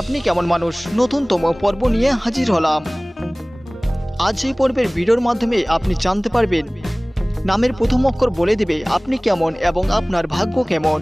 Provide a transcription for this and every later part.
আপনি কেমন মানুষ? নতুনতম পর্ব নিয়ে হাজির হলাম। আজ এই পর্বের ভিডিওর মাধ্যমে আপনি জানতে পারবেন, নামের প্রথম অক্ষর বলে দেবে আপনি কেমন এবং আপনার ভাগ্য কেমন।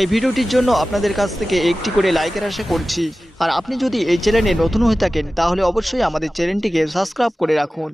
এই ভিডিওটির জন্য আপনাদের কাছ থেকে একটি করে লাইকের আশা করছি। আর আপনি যদি এই চ্যানেলে নতুন হয়ে থাকেন, তাহলে অবশ্যই আমাদের চ্যানেলটিকে সাবস্ক্রাইব করে রাখুন।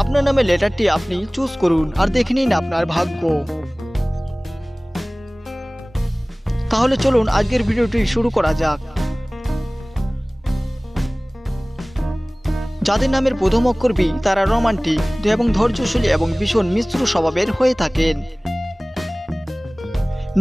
আপনার নামে লেটারটি আপনি চুজ করুন আর দেখে নিন আপনার ভাগ্য। তাহলে চলুন আজকের ভিডিওটি শুরু করা যাক। যাদের নামের প্রথম অক্ষর বি, তারা রোমান্টিক এবং ধৈর্যশীলী এবং ভীষণ মিশ্র স্বভাবের হয়ে থাকেন।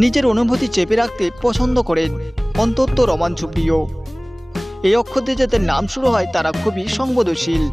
নিজের অনুভূতি চেপে রাখতে পছন্দ করেন, অন্তত রোমাঞ্চপ্রিয় এই অক্ষর দিয়ে যাদের নাম শুরু হয়, তারা খুবই সংবেদনশীল।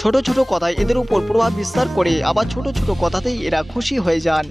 ছোট ছোট কথায় এদের উপর প্রভাব বিস্তার করে আবার ছোট ছোট কথাতেই এরা খুশি হয়ে যান।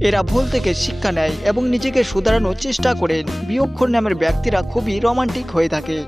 এরা ভুল থেকে শিক্ষা নেয় এবং নিজেকে সুধারানোর চেষ্টা করেন। বিয়ক্ষর নামের ব্যক্তিরা খুবই রোমান্টিক হয়ে থাকে।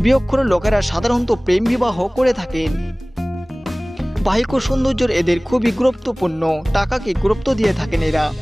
বিয়ক্ষরের লোকেরা সাধারণত প্রেম বিবাহ করে থাকেন। বাহিক সৌন্দর্যের এদের খুবই গুরুত্বপূর্ণ, টাকাকে গুরুত্ব দিয়ে থাকেন এরা।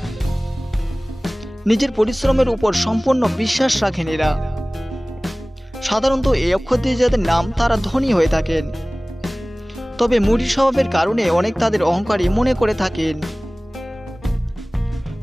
নিজের পরিশ্রমের উপর সম্পূর্ণ বিশ্বাস রাখেন এরা। সাধারণত এই অক্ষর দিয়ে যাদের নাম, তারা ধনী হয়ে থাকেন। তবে মুড়ি স্বভাবের কারণে অনেক তাদের অহংকারী মনে করে থাকেন।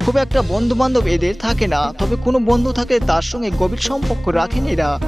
খুব একটা বন্ধু বান্ধব এদের থাকে না, তবে কোনো বন্ধু থাকে তার সঙ্গে গভীর সম্পর্ক রাখেন এরা।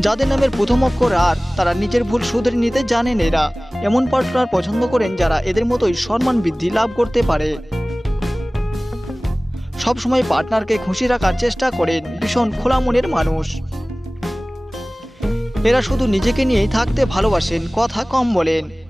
যাদের নামের প্রথম অক্ষর আর, তারা নিজের ভুল শুধরে নিতে জানেন এরা। এমন পার্টনার পছন্দ করেন যারা এদের মতোই সম্মান বৃদ্ধি লাভ করতে পারে। সবসময় পার্টনারকে খুশি রাখার চেষ্টা করেন ভীষণ খোলা মনের মানুষ। এরা শুধু নিজেকে নিয়েই থাকতে ভালোবাসেন, কথা কম বলেন।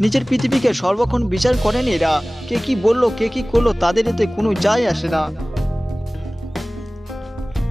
নিজের পৃথিবীকে সর্বক্ষণ বিচার করেন এরা। কে কি বলল, কে কি করল, তাদের এতে কোনো যায় আসে না।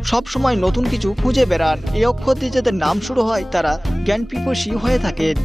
সব সময় নতুন কিছু খুঁজে বেড়ান। এই অক্ষর দিয়ে যাদের নাম শুরু হয়, তারা জ্ঞান পিপসী হয়ে থাকেন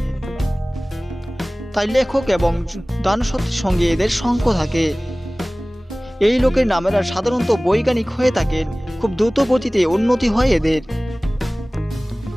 তাই লেখক এবং দানসত্বের সঙ্গে এদের শঙ্খ থাকে। এই লোকের নামেরা সাধারণত বৈজ্ঞানিক হয়ে থাকেন খুব দ্রুত গতিতে উন্নতি হয় এদের।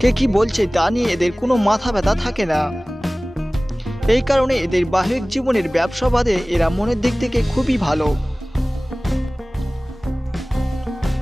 কে কি বলছে তা নিয়ে এদের কোনো মাথা ব্যথা থাকে না। এই কারণে এদের বাহিক জীবনের ব্যবসা বাদে এরা মনের দিক থেকে খুবই ভালো।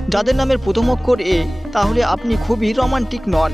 যাদের নামের প্রথম অক্ষর এ, তাহলে আপনি খুবই রোমান্টিক নন,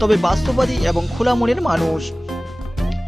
তবে বাস্তববাদী এবং খোলা মনের মানুষ।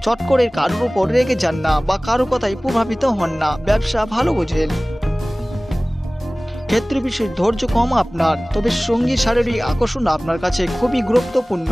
চট করে কারোর উপর রেগে যান না বা কারও কথায় প্রভাবিত হন না, ব্যবসা ভালো বোঝেন। ক্ষেত্র বিশেষ ধৈর্য কম আপনার, তবে সঙ্গী শারীরিক আকর্ষণ আপনার কাছে খুবই গুরুত্বপূর্ণ।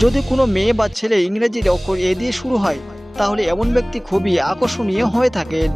যদি কোনো মেয়ে বা ছেলে ইংরেজির অক্ষর এ দিয়ে শুরু হয়, তাহলে এমন ব্যক্তি খুবই আকর্ষণীয় হয়ে থাকেন।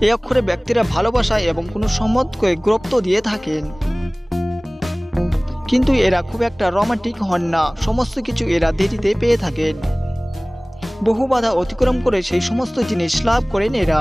এই অক্ষরে ব্যক্তিরা ভালোবাসা এবং কোনো সম্মতকে গুরুত্ব দিয়ে থাকেন। কিন্তু এরা খুব একটা রোমান্টিক হন না, সমস্ত কিছু এরা দেরিতে পেয়ে থাকেন। বহু বাধা অতিক্রম করে সেই সমস্ত জিনিস লাভ করেন এরা।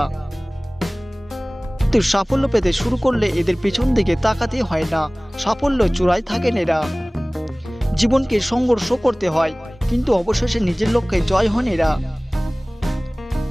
সাফল্য পেতে শুরু করলে এদের পেছন দিকে তাকাতে হয় না, সাফল্য চূড়ায় থাকেন এরা। জীবনকে সংঘর্ষ করতে হয়, কিন্তু অবশেষে নিজের লক্ষ্যে জয় হন এরা।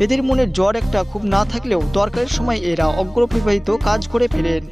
এদের মনে জ্বর একটা খুব না থাকলেও দরকারের সময় এরা অগ্রপ্রবাহিত কাজ করে ফেলেন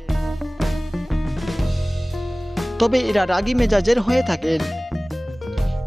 তবে এরা রাগী মেজাজের হয়ে থাকেন।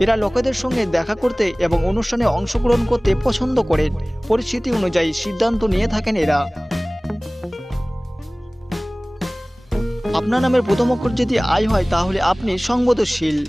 এরা লোকেদের সঙ্গে দেখা করতে এবং অনুষ্ঠানে অংশগ্রহণ করতে পছন্দ করেন। পরিস্থিতি অনুযায়ী সিদ্ধান্ত নিয়ে থাকেন এরা। আপনার নামের প্রথম অক্ষর যদি আয় হয়, তাহলে আপনি সংবেদনশীল।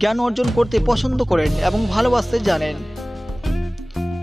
জ্ঞান অর্জন করতে পছন্দ করেন এবং ভালোবাসতে জানেন।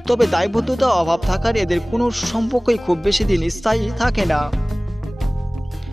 তবে দায়বদ্ধতা, অভাব থাকার এদের কোনো সম্পর্কই খুব বেশি দিন স্থায়ী থাকে না।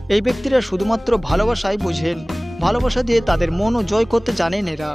এই ব্যক্তিরা শুধুমাত্র ভালোবাসাই বুঝেন, ভালোবাসা দিয়ে তাদের মনও জয় করতে জানেন এরা।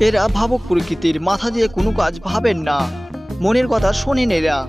এরা ভাবক প্রকৃতির মাথা দিয়ে কোনো কাজ ভাবেন না, মনের কথা শোনেন এরা।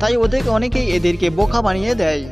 তাই ওদের অনেকেই এদেরকে বোকা বানিয়ে দেয়।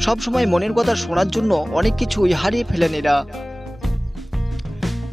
সবসময় মনের কথা শোনার জন্য অনেক কিছুই হারিয়ে ফেলেন এরা।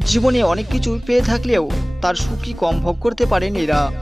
জীবনে অনেক কিছু পেয়ে থাকলেও তার সুখী কম ভোগ করতে পারেন এরা।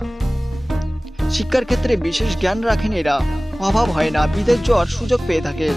শিক্ষার ক্ষেত্রে বিশেষ জ্ঞান রাখেন এরা। অভাব হয় না, বিদেশ যাওয়ার সুযোগ পেয়ে থাকে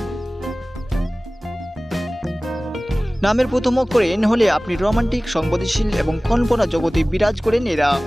নামের প্রথম অক্ষরে এন হলে আপনি রোমান্টিক, সংবেদনশীল এবং কল্পনা জগতে বিরাজ করেন এরা।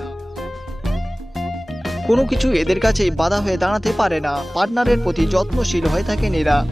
কোনো কিছু এদের কাছে বাধা হয়ে দাঁড়াতে পারে না। পার্টনারের প্রতি যত্নশীল হয়ে থাকেন এরা।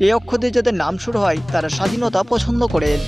এই অক্ষর দিয়ে যাদের নাম শুরু হয়, তারা স্বাধীনতা পছন্দ করেন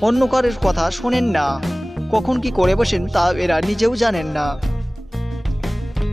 অন্য কারের কথা শোনেন না। কখন কি করে বসেন, তা এরা নিজেও জানেন না।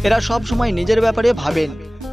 এরা সব সময় নিজের ব্যাপারে ভাবেন।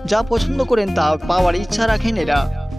যা পছন্দ করেন, তা পাওয়ার ইচ্ছা রাখেন এরা।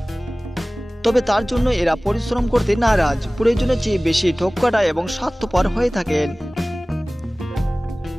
তবে তার জন্য এরা পরিশ্রম করতে নারাজ। প্রয়োজনের চেয়ে বেশি ঠোক্কাটা এবং স্বার্থপর হয়ে থাকেন।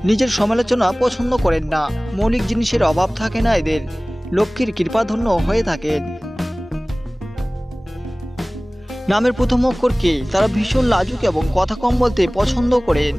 নিজের সমালোচনা পছন্দ করেন না। মৌলিক জিনিসের অভাব থাকে না এদের। লক্ষ্মীর কৃপাধন্য হয়ে থাকেন। নামের প্রথম অক্ষরকে তারা ভীষণ লাজুক এবং কথা কম বলতে পছন্দ করেন।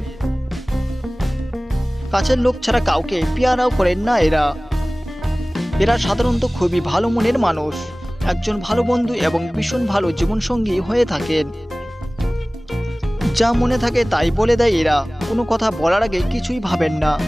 কাছের লোক ছাড়া কাউকে পিয়ারাও করেন না এরা। এরা সাধারণত খুবই ভালো মনের মানুষ, একজন ভালো বন্ধু এবং ভীষণ ভালো জীবনসঙ্গী হয়ে থাকেন। যা মনে থাকে তাই বলে দেয় এরা, কোনো কথা বলার আগে কিছুই ভাবেন না।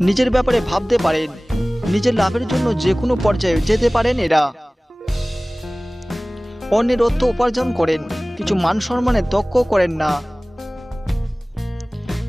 নিজের ব্যাপারে ভাবতে পারেন, নিজের লাভের জন্য যে কোনো পর্যায়ে যেতে পারেন এরা। অন্যের অর্থ উপার্জন করেন, কিছু মান সম্মানের দক্ষ করেন না।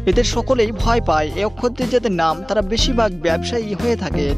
এদের সকলেই ভয় পায়, এ অক্ষরদের যাদের নাম, তারা বেশিরভাগ ব্যবসায়ী হয়ে থাকেন।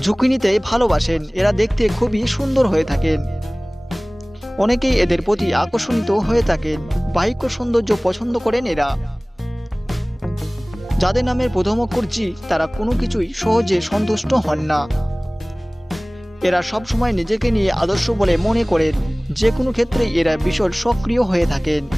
ঝুঁকি নিতে ভালোবাসেন, এরা দেখতে খুবই সুন্দর হয়ে থাকেন। অনেকেই এদের প্রতি আকর্ষণিত হয়ে থাকেন বাহিক্য সৌন্দর্য পছন্দ করেন এরা। যাদের নামের প্রথম অক্ষর জি তারা কোনো কিছুই সহজে সন্তুষ্ট হন না। এরা সবসময় নিজেকে নিয়ে আদর্শ বলে মনে করেন যে কোনো ক্ষেত্রে এরা ভীষণ সক্রিয় হয়ে থাকেন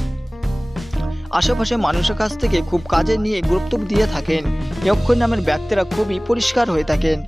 আশেপাশে মানুষের কাছ থেকে খুব কাজে নিয়ে গুরুত্ব দিয়ে থাকেন। অক্ষর নামের ব্যক্তিরা খুবই পরিষ্কার হয়ে থাকেন।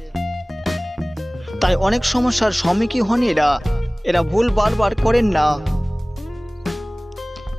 তাই অনেক সমস্যার সম্মুখীন হন এরা। এরা ভুল বারবার করেন না।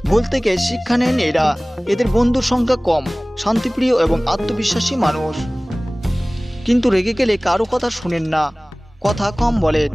ভুল থেকে শিক্ষা নেন এরা। এদের বন্ধুর সংখ্যা কম, শান্তিপ্রিয় এবং আত্মবিশ্বাসী মানুষ। কিন্তু রেগে গেলে কারও কথা শুনেন না। কথা কম বলেন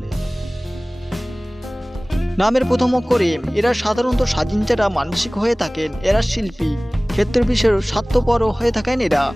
নামের প্রথম অক্ষরে এরা সাধারণত স্বাধীনচারা মানসিক হয়ে থাকেন। এরা শিল্পী ক্ষেত্র বিষয়ের স্বার্থপরও হয়ে থাকেন এরা।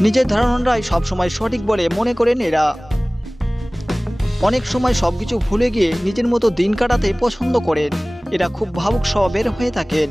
নিজের ধারণারাই সবসময় সঠিক বলে মনে করেন এরা। অনেক সময় সবকিছু ভুলে গিয়ে নিজের মতো দিন কাটাতে পছন্দ করেন। এরা খুব ভাবুক স্বভাবের হয়ে থাকেন।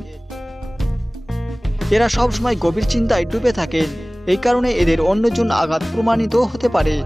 এরা সবসময় গভীর চিন্তায় ডুবে থাকেন। এই কারণে এদের অন্যজন আঘাত প্রমাণিত হতে পারে।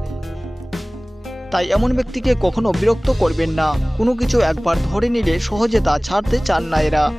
তাই এমন ব্যক্তিকে কখনো বিরক্ত করবেন না। কোনো কিছু একবার ধরে নিলে সহজে তা ছাড়তে চান না এরা।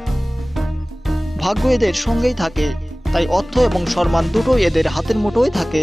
ভাগ্য এদের সঙ্গেই থাকে, তাই অর্থ এবং সম্মান দুটোই এদের হাতের মুঠোয় থাকে।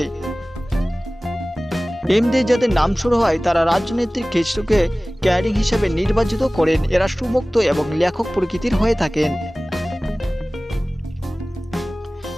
এম দিয়ে যাদের নাম শুরু হয়, তারা রাজনৈতিক ক্ষেত্রকে ক্যারিং হিসেবে নির্বাচিত করেন। এরা সুমুক্ত এবং লেখক প্রকৃতির হয়ে থাকেন।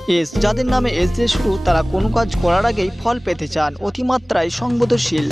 এস, যাদের নামে এস দিয়ে শুরু, তারা কোনো কাজ করার আগেই ফল পেতে চান। অতিমাত্রায় সংবেদনশীল।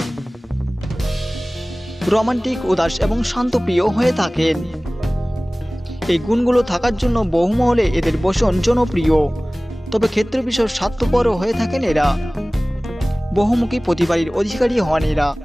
রোমান্টিক, উদাস এবং শান্তপ্রিয় হয়ে থাকেন। এই গুণগুলো থাকার জন্য বহুমহলে এদের বসন জনপ্রিয়। তবে ক্ষেত্র বিষয় স্বার্থপরও হয়ে থাকেন এরা। বহুমুখী প্রতিবারীর অধিকারী হন এরা,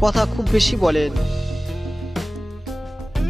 কথা খুব বেশি বলেন।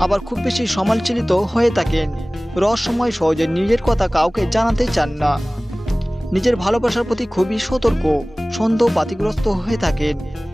আবার খুব বেশি সমালোচিত হয়ে থাকেন। রহস্যময় সহজে নিজের কথা কাউকে জানাতে চান না। নিজের ভালোবাসার প্রতি খুবই সতর্ক সন্দেহ বাতিগ্রস্ত হয়ে থাকেন।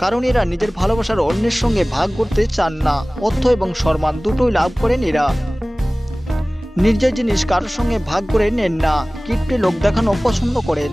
কারণ এরা নিজের ভালোবাসার অন্যের সঙ্গে ভাগ করতে চান না। অর্থ এবং সম্মান দুটোই লাভ করেন এরা। নিজের জিনিস কারোর সঙ্গে ভাগ করে নেন না, কিপটে লোক দেখানো পছন্দ করেন।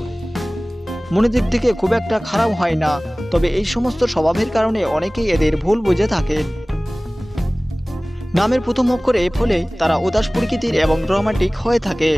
মনের দিক থেকে খুব একটা খারাপ হয় না, তবে এই সমস্ত স্বভাবের কারণে অনেকেই এদের ভুল বুঝে থাকেন। নামের প্রথম অক্ষরে ফলে তারা উদাস প্রকৃতির এবং রোমান্টিক হয়ে থাকে।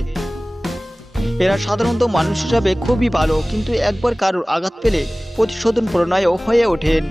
এরা সাধারণত মানুষ হিসাবে খুবই ভালো, কিন্তু একবার কারোর আঘাত পেলে প্রতিশোধন প্রণয়ও হয়ে ওঠেন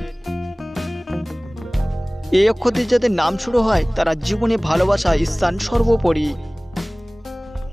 এই অক্ষরটি যাদের নাম শুরু হয়, তারা জীবনে ভালোবাসা স্থান সর্বোপরি।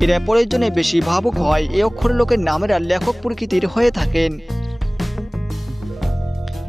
এরা প্রয়োজনে বেশি ভাবুক হয়, এই অক্ষরের লোকের নামেরা লেখক প্রকৃতির হয়ে থাকেন।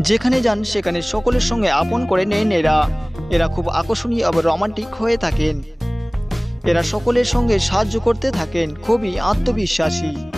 যেখানে যান, সেখানে সকলের সঙ্গে আপন করে নেন এরা। এরা খুব আকর্ষণীয় এবং রোমান্টিক হয়ে থাকেন। এরা সকলের সঙ্গে সাহায্য করতে থাকেন, খুবই আত্মবিশ্বাসী।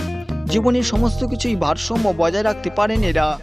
জীবনের সমস্ত কিছুই ভারসাম্য বজায় রাখতে পারেন এরা।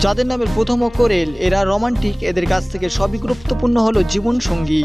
যাদের নামের প্রথম অক্ষর এরা রোমান্টিক, এদের কাছ থেকে সবই গুরুত্বপূর্ণ হলো জীবন সঙ্গী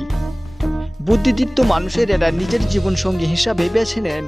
বুদ্ধিদীপ্ত মানুষের এরা নিজের জীবন সঙ্গী হিসাবে বেছে নেন।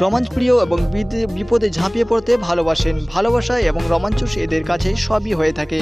রোমাঞ্চপ্রিয় এবং বিদে- বিপদে ঝাঁপিয়ে পড়তে ভালোবাসেন, ভালোবাসা এবং রোমাঞ্চ এদের কাছে সবই হয়ে থাকে।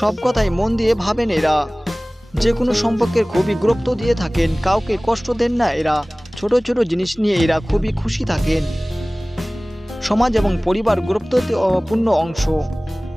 সব কথাই মন দিয়ে ভাবেন এরা। যে কোনো সম্পর্কের খুবই গুরুত্ব দিয়ে থাকেন, কাউকে কষ্ট দেন না এরা। ছোট ছোট জিনিস নিয়ে এরা খুবই খুশি থাকেন। সমাজ এবং পরিবার গুরুত্বপূর্ণ অংশ।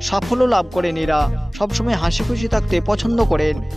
সাফল্য লাভ করেন এরা। সবসময় হাসি খুশি থাকতে পছন্দ করেন।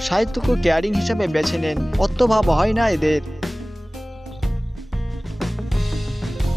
সাহিত্যকে কেয়ারিং হিসাবে বেছে নেন। অত্যভাব হয় না এদের।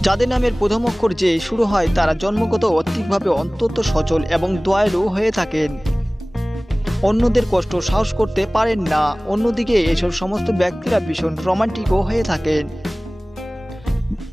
যাদের নামের প্রথম অক্ষর যে শুরু হয়, তারা জন্মগত অর্থিকভাবে অন্তত সচল এবং দয়ালু হয়ে থাকেন। অন্যদের কষ্ট সাহস করতে পারেন না। অন্যদিকে এসব সমস্ত ব্যক্তিরা ভীষণ রোমান্টিকও হয়ে থাকেন।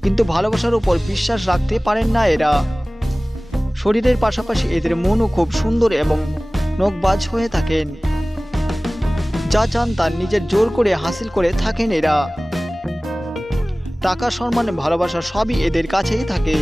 কিন্তু ভালোবাসার উপর বিশ্বাস রাখতে পারেন না এরা। শরীরের পাশাপাশি এদের মনও খুব সুন্দর এবং নখবাজ হয়ে থাকেন। যা চান তার নিজের জোর করে হাসিল করে থাকেন এরা। টাকা, সম্মান, ভালোবাসা সবই এদের কাছেই থাকে।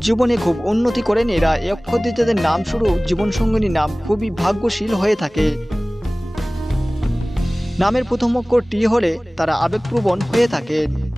জীবনে খুব উন্নতি করেন এরা। এই অক্ষর যাদের নাম শুরু জীবনসঙ্গিনী নাম খুবই ভাগ্যশীল হয়ে থাকে। নামের প্রথম অক্ষর টি হলে তারা আবেগপ্রবণ হয়ে থাকেন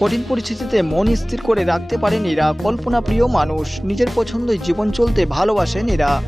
কঠিন পরিস্থিতিতে মন স্থির করে রাখতে পারেন এরা। কল্পনা প্রিয় মানুষ। নিজের পছন্দই জীবন চলতে ভালোবাসেন এরা।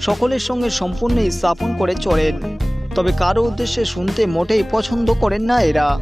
সকলের সঙ্গে সম্পূর্ণ স্থাপন করে চলেন। তবে কারও উদ্দেশ্যে শুনতে মোটেই পছন্দ করেন না এরা।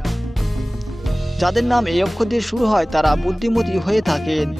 যাদের নাম এই অক্ষর দিয়ে শুরু হয়, তারা বুদ্ধিমতী হয়ে থাকেন।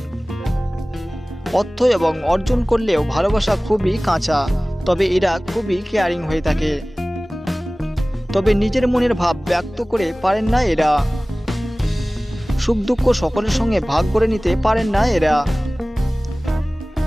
অর্থ এবং অর্জন করলেও ভালোবাসা খুবই কাঁচা, তবে এরা খুবই কেয়ারিং হয়ে থাকে। তবে নিজের মনের ভাব ব্যক্ত করে পারেন না এরা। সুখ দুঃখ সকলের সঙ্গে ভাগ করে নিতে পারেন না এরা।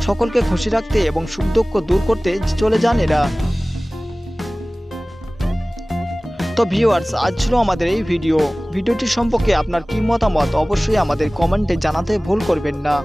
সকলকে খুশি রাখতে এবং সুখ দুঃখ দূর করতে চলে যান এরা। তো ভিউয়ার্স আজ ছিল আমাদের এই ভিডিও ভিডিওটি সম্পর্কে আপনার কী মতামত, অবশ্যই আমাদের কমেন্টে জানাতে ভুল করবেন না।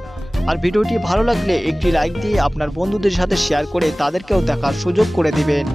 আর ভিডিওটি ভালো লাগলে একটি লাইক দিয়ে আপনার বন্ধুদের সাথে শেয়ার করে তাদেরকেও দেখার সুযোগ করে দিবেন।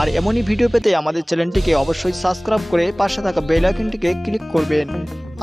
আর এমনই ভিডিও পেতে আমাদের চ্যানেলটিকে অবশ্যই সাবস্ক্রাইব করে পাশে থাকা বেল আইকনটিকে ক্লিক করবেন।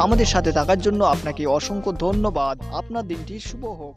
আমাদের সাথে থাকার জন্য আপনাকে অসংখ্য ধন্যবাদ। আপনার দিনটি শুভ হোক।